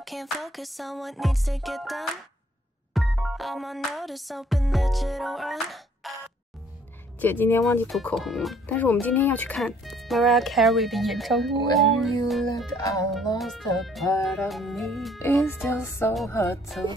I can't focus on what needs to get done. I'm on notice, open digital run. 姐今天忘记涂口红了，但是我们今天要去看 Mariah Carey 的演唱会。When you left, I lost a part of me. It's still so hard to.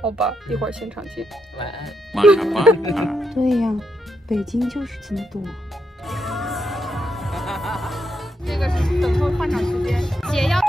好吧，一会儿现场见。晚安。马上吧。对呀，北京就是这么多。这个是等候换场时间，姐要。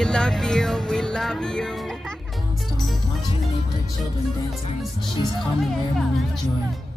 Mariah，we love you. We love you。Watching neighborhood children dancing, she's rare moment of joy.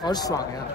好爽呀！